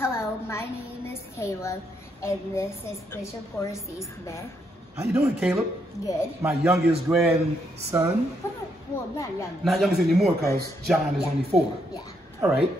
Hello, my name is Caleb, and this is Bishop Horace C. Smith. How you doing, Caleb? Good. My youngest grandson. Well, not young. Not youngest anymore because John is Yeah. only four. Yeah. All right.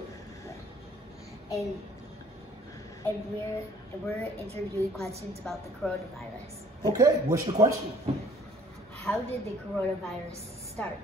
And and we're we're interviewing questions about the coronavirus. Okay, what's your question? How did the coronavirus start?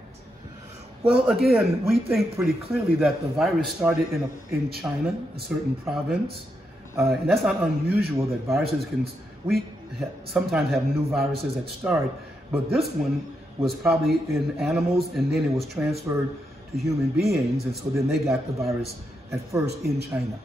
Well, again, we think pretty clearly that the virus started in, a, in China, a certain province. Uh, and that's not unusual that viruses can, we ha sometimes have new viruses that start, but this one was probably in animals and then it was transferred to human beings. And so then they got the virus at first in China.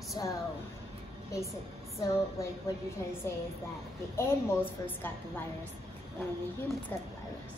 So, basic. So, like, what you're trying to say is that the animals first got the virus, and then the humans got the virus.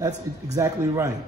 That's exactly right.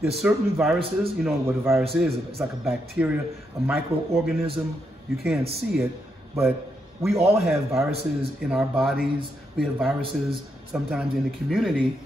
There's certain viruses, you know what a virus is. It's like a bacteria, a microorganism. You can't see it, but we all have viruses in our bodies. We have viruses sometimes in the community,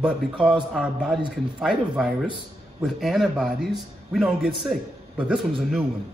but because our bodies can fight a virus with antibodies, we don't get sick. But this one's a new one.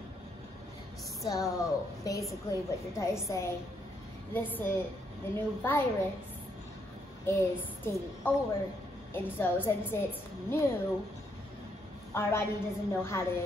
So basically what you're trying to say, this is the new virus is taking over and so since it's new, our body doesn't know how to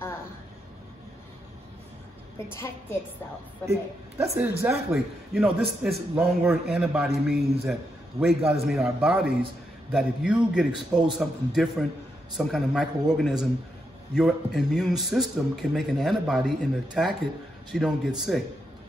uh, protect itself from it. It, that's it exactly. You know, this, this long word antibody means that the way God has made our bodies, that if you get exposed to something different, some kind of microorganism, your immune system can make an antibody and attack it so you don't get sick.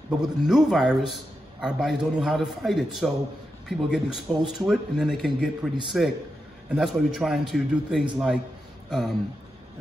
But with a new virus, our bodies don't know how to fight it. So people get exposed to it and then they can get pretty sick. And that's why we're trying to do things like um,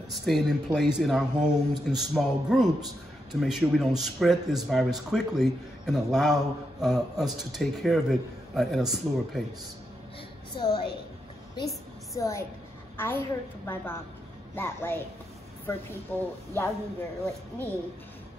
staying in place in our homes in small groups to make sure we don't spread this virus quickly and allow uh, us to take care of it uh, at a slower pace. So like, so like, I heard from my mom that like, for people younger like me,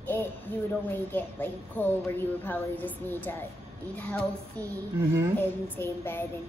it you would only get like a cold where you would probably just need to eat healthy Mhm. and stay in bed and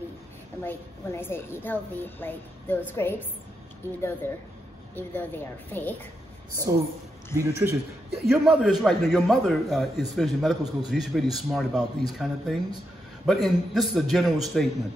and like when I say eat healthy, like those grapes, even though they're even though they are fake. So be nutritious. Your mother is right. You know, your mother uh, is finishing medical school, so she's pretty smart about these kind of things. But in this is a general statement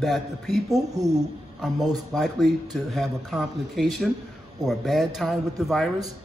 that the people who are most likely to have a complication or a bad time with the virus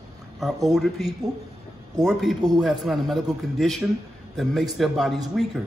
are older people or people who have some kind of medical condition that makes their bodies weaker.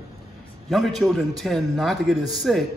Younger children tend not to get as sick,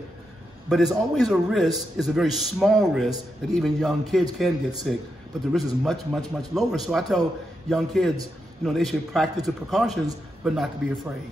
but it's always a risk, it's a very small risk that even young kids can get sick, but the risk is much, much, much lower. So I tell young kids, you know, they should practice the precautions, but not to be afraid.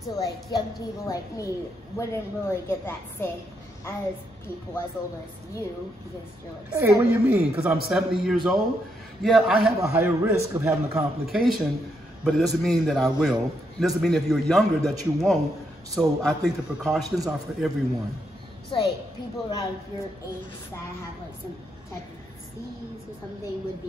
So like young people like me wouldn't really get that sick as people as old as you because you're like Hey, what do you mean? Because I'm 70 years old? Yeah, I have a higher risk of having a complication, but it doesn't mean that I will. It doesn't mean if you're younger that you won't. So I think the precautions are for everyone. So like people around your age that have like some type of disease or something would be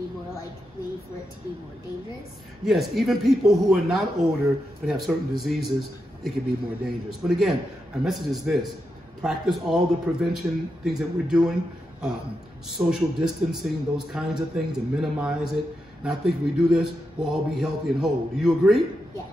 more likely for it to be more dangerous. Yes, even people who are not older but have certain diseases, it can be more dangerous. But again, our message is this practice all the prevention things that we're doing, um, social distancing, those kinds of things, and minimize it. And I think if we do this, we'll all be healthy and whole. Do you agree? Yes.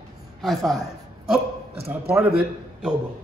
High five. Oh, that's not a part of it. Elbow.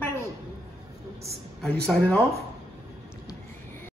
Bang. Are you signing off?